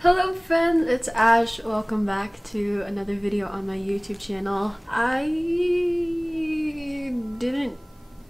Hello friends, it's Ash. Welcome back to another video on my YouTube channel. I didn't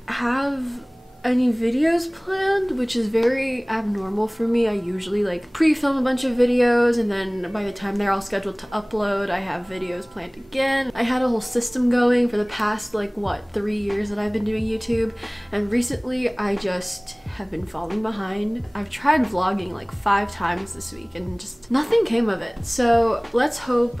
have any videos planned, which is very abnormal for me. I usually like pre-film a bunch of videos and then by the time they're all scheduled to upload, I have videos planned again. I had a whole system going for the past like what, three years that I've been doing YouTube and recently I just have been falling behind. I've tried vlogging like five times this week and just nothing came of it. So let's hope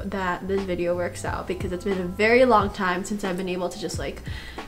that this video works out because it's been a very long time since I've been able to just like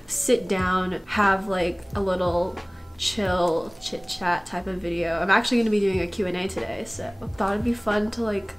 sit down, have like a little chill chit chat type of video. I'm actually going to be doing a Q&A today, so thought it'd be fun to like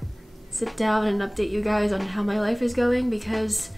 sit down and update you guys on how my life is going because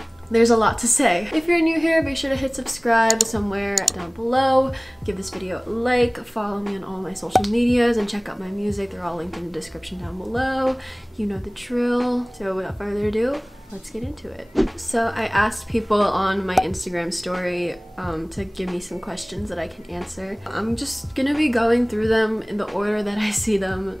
there's a lot to say. If you're new here, be sure to hit subscribe somewhere down below. Give this video a like, follow me on all my social medias, and check out my music. They're all linked in the description down below. You know the drill. So without further ado, let's get into it. So I asked people on my Instagram story um, to give me some questions that I can answer. I'm just gonna be going through them in the order that I see them,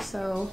so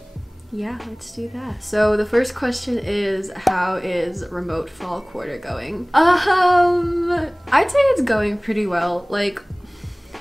yeah, let's do that. So the first question is, how is remote fall quarter going? Um, I'd say it's going pretty well. Like,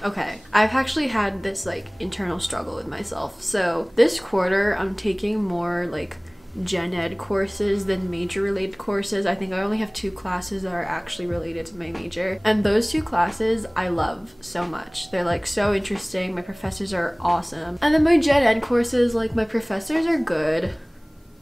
okay, I've actually had this like internal struggle with myself. So this quarter, I'm taking more like gen ed courses than major related courses. I think I only have two classes that are actually related to my major. And those two classes I love so much. They're like so interesting. My professors are awesome. And then my gen ed courses, like my professors are good.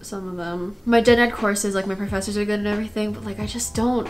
Some of them. My gen ed courses, like my professors are good and everything, but like I just don't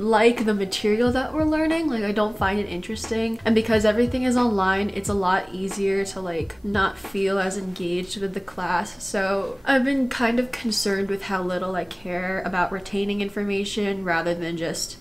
like the material that we're learning like i don't find it interesting. And because everything is online it's a lot easier to like not feel as engaged with the class. So i've been kind of concerned with how little i care about retaining information rather than just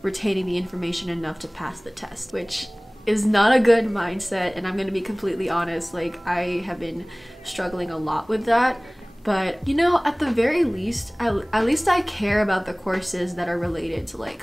retaining the information enough to pass the test which is not a good mindset. And i'm going to be completely honest like i have been struggling a lot with that but you know, at the very least, I, at least I care about the courses that are related to like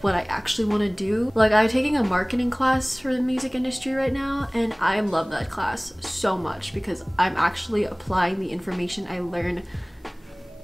what I actually want to do. Like I'm taking a marketing class for the music industry right now and I love that class so much because I'm actually applying the information I learn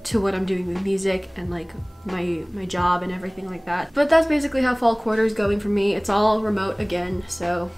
to what I'm doing with music and like my my job and everything like that. But that's basically how fall quarter is going for me. It's all remote again, so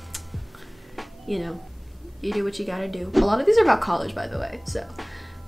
you know, you do what you gotta do. A lot of these are about college by the way, so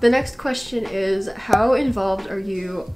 the next question is how involved are you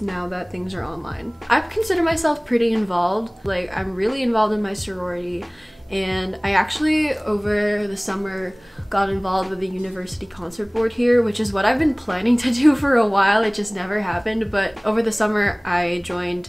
now that things are online? I consider myself pretty involved. Like I'm really involved in my sorority and I actually over the summer got involved with the university concert board here which is what I've been planning to do for a while it just never happened but over the summer I joined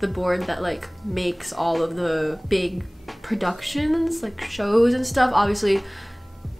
the board that like makes all of the big productions like shows and stuff obviously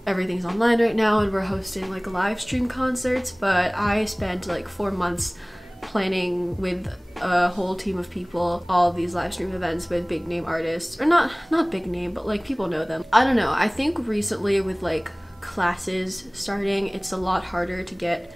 everything's online right now and we're hosting like live stream concerts but I spent like four months planning with a whole team of people all of these live stream events with big name artists or not not big name but like people know them. I don't know I think recently with like classes starting it's a lot harder to get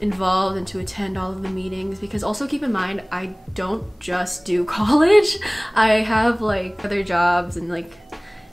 involved and to attend all of the meetings because also keep in mind I don't just do college. I have like other jobs and like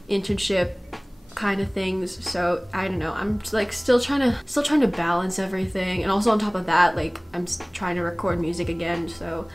internship kind of things so i don't know i'm like still trying to still trying to balance everything and also on top of that like i'm trying to record music again so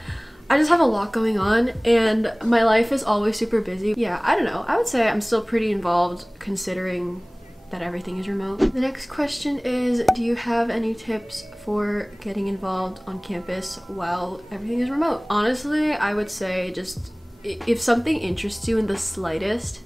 I just have a lot going on and my life is always super busy. Yeah, I don't know. I would say I'm still pretty involved considering that everything is remote. The next question is, do you have any tips for getting involved on campus while everything is remote? Honestly, I would say just if something interests you in the slightest,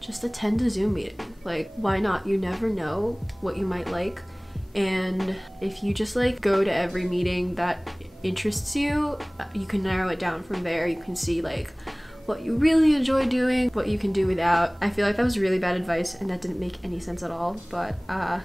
just attend a Zoom meeting. Like, why not? You never know what you might like. And if you just like go to every meeting that interests you, you can narrow it down from there. You can see like what you really enjoy doing, what you can do without. I feel like that was really bad advice and that didn't make any sense at all, but uh,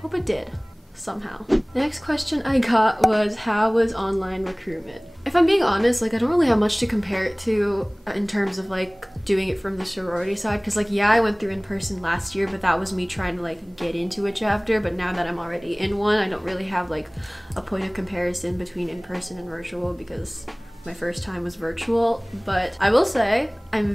hope it did somehow. The next question I got was how was online recruitment? If I'm being honest, like I don't really have much to compare it to uh, in terms of like doing it from the sorority side because like yeah I went through in person last year but that was me trying to like get into a chapter but now that I'm already in one I don't really have like a point of comparison between in person and virtual because my first time was virtual but I will say I'm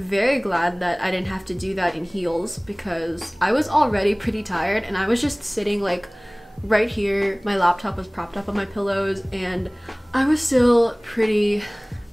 very glad that I didn't have to do that in heels because I was already pretty tired and I was just sitting like right here. My laptop was propped up on my pillows and I was still pretty,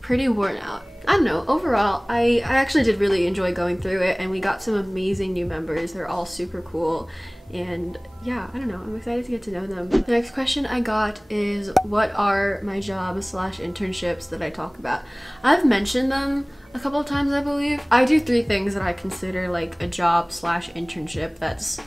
pretty worn out. I don't know, overall, I, I actually did really enjoy going through it and we got some amazing new members. They're all super cool and yeah, I don't know, I'm excited to get to know them. The next question I got is what are my job slash internships that I talk about? I've mentioned them a couple of times, I believe. I do three things that I consider like a job slash internship that's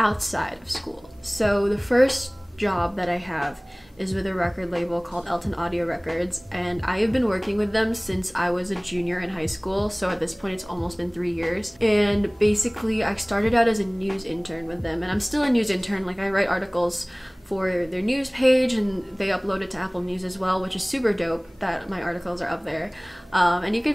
outside of school. So the first job that I have is with a record label called Elton Audio Records, and I have been working with them since I was a junior in high school. So at this point, it's almost been three years. And basically, I started out as a news intern with them, and I'm still a news intern. Like, I write articles for their news page and they upload it to Apple News as well, which is super dope that my articles are up there. Um, and you can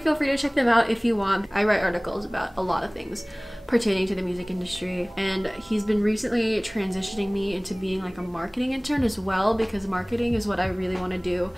feel free to check them out if you want. I write articles about a lot of things pertaining to the music industry and he's been recently transitioning me into being like a marketing intern as well because marketing is what I really want to do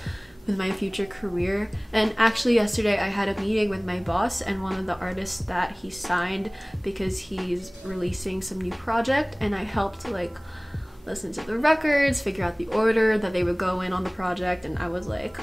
with my future career. And actually yesterday I had a meeting with my boss and one of the artists that he signed because he's releasing some new project and I helped like listen to the records, figure out the order that they would go in on the project and I was like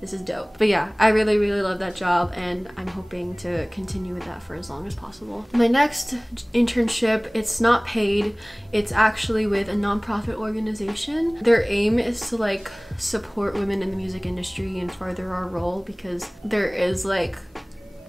this is dope. But yeah, I really, really love that job and I'm hoping to continue with that for as long as possible. My next internship, it's not paid. It's actually with a nonprofit organization. Their aim is to like support women in the music industry and further our role because there is like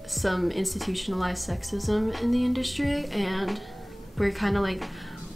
some institutionalized sexism in the industry and we're kind of like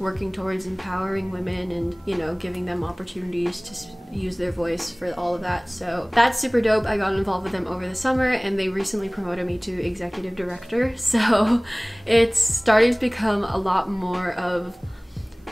working towards empowering women and you know giving them opportunities to use their voice for all of that. So that's super dope. I got involved with them over the summer and they recently promoted me to executive director. So it's starting to become a lot more of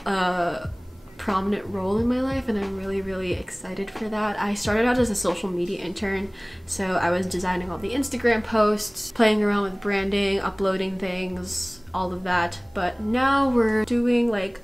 a prominent role in my life and I'm really really excited for that. I started out as a social media intern. So I was designing all the Instagram posts, playing around with branding, uploading things, all of that. But now we're doing like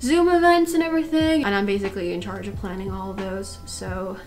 Zoom events and everything, and I'm basically in charge of planning all of those. So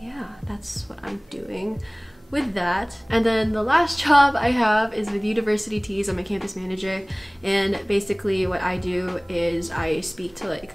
yeah, that's what I'm doing with that. And then the last job I have is with University Tees. I'm a campus manager, and basically what I do is I speak to like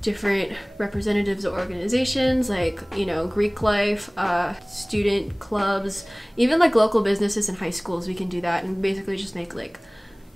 different representatives of organizations like you know greek life uh, student clubs even like local businesses and high schools we can do that and basically just make like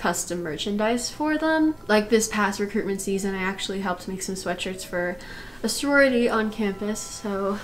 custom merchandise for them. Like this past recruitment season, I actually helped make some sweatshirts for a sorority on campus, so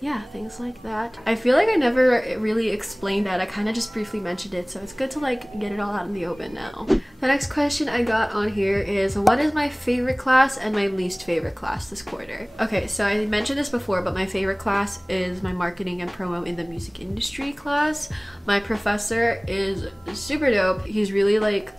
yeah, things like that. I feel like I never really explained that. I kind of just briefly mentioned it, so it's good to like get it all out in the open now. The next question I got on here is what is my favorite class and my least favorite class this quarter? Okay, so I mentioned this before, but my favorite class is my marketing and promo in the music industry class. My professor is super dope. He's really like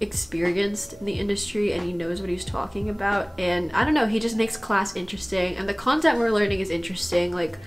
experienced in the industry and he knows what he's talking about. And I don't know he just makes class interesting. And the content we're learning is interesting. Like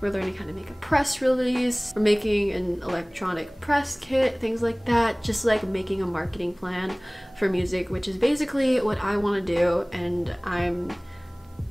we're learning how to make a press release. We're making an electronic press kit things like that. Just like making a marketing plan for music which is basically what I want to do. And I'm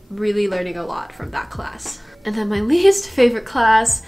really learning a lot from that class. And then my least favorite class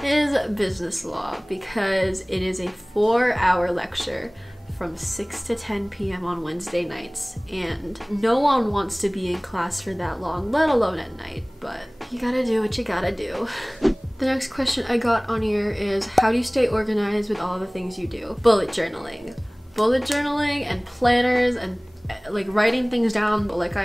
is business law because it is a four hour lecture from 6 to 10 p.m. on Wednesday nights, and no one wants to be in class for that long, let alone at night, but you gotta do what you gotta do. The next question I got on here is how do you stay organized with all the things you do? Bullet journaling. Bullet journaling and planners and eh, like writing things down, but like I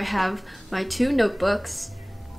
have my two notebooks,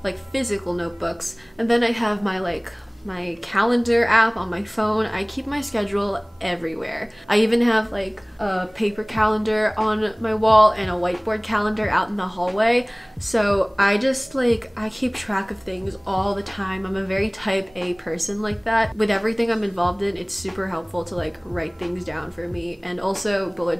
like physical notebooks, and then I have my like my calendar app on my phone. I keep my schedule everywhere. I even have like a paper calendar on my wall and a whiteboard calendar out in the hallway. So I just like, I keep track of things all the time. I'm a very type A person like that. With everything I'm involved in, it's super helpful to like write things down for me. And also bullet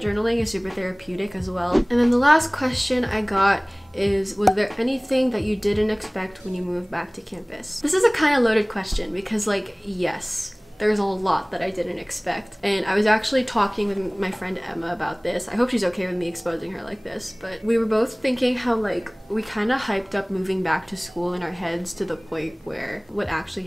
journaling is super therapeutic as well. And then the last question I got is was there anything that you didn't expect when you moved back to campus? This is a kind of loaded question because like yes, there's a lot that I didn't expect. And I was actually talking with my friend Emma about this. I hope she's okay with me exposing her like this, but we were both thinking how like we kind of hyped up moving back to school in our heads to the point where what actually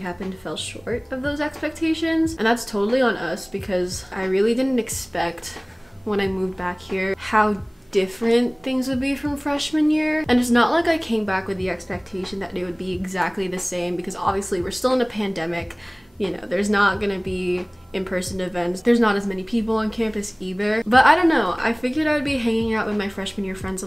happened fell short of those expectations. And that's totally on us because I really didn't expect when I moved back here how different things would be from freshman year. And it's not like I came back with the expectation that it would be exactly the same because obviously we're still in a pandemic. You know, there's not gonna be in-person events. There's not as many people on campus either. But I don't know, I figured I would be hanging out with my freshman year friends a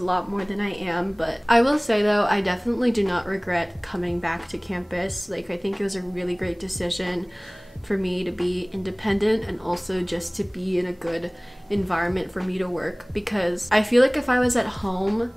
lot more than I am. But I will say though, I definitely do not regret coming back to campus. Like I think it was a really great decision for me to be independent and also just to be in a good environment for me to work because I feel like if I was at home,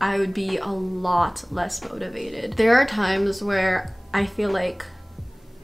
I would be a lot less motivated. There are times where I feel like,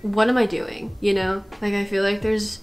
what am I doing? You know, like I feel like there's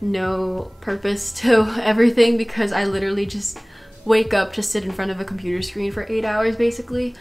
no purpose to everything because I literally just wake up to sit in front of a computer screen for eight hours basically.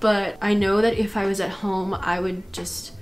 But I know that if I was at home, I would just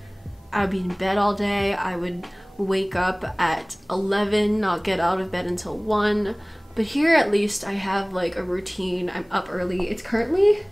I would be in bed all day. I would wake up at 11, not get out of bed until 1. But here at least I have like a routine. I'm up early. It's currently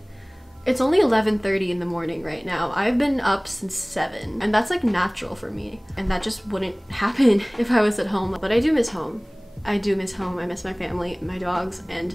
it's only 11:30 in the morning right now. I've been up since 7, and that's like natural for me. And that just wouldn't happen if I was at home. But I do miss home. I do miss home. I miss my family, my dogs, and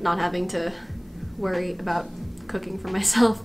not having to worry about cooking for myself.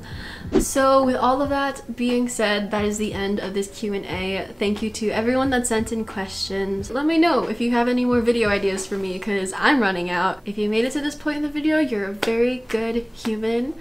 So with all of that being said, that is the end of this Q&A. Thank you to everyone that sent in questions. Let me know if you have any more video ideas for me because I'm running out. If you made it to this point in the video, you're a very good human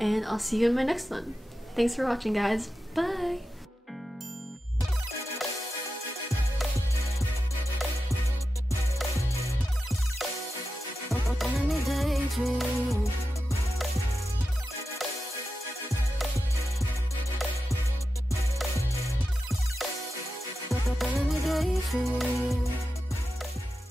and I'll see you in my next one. Thanks for watching guys. Bye!